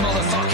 motherfucker.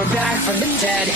We're back from the dead.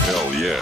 Hell yeah.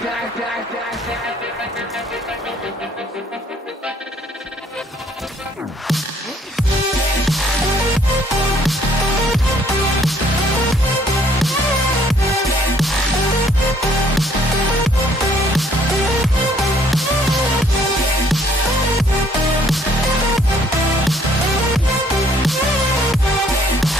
Back, back, back, back.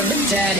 for the dead.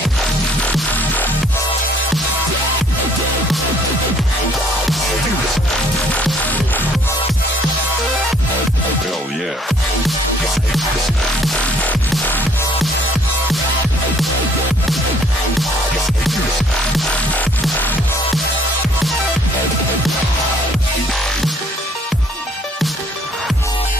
Hell yeah.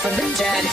from the dead.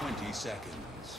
Twenty seconds.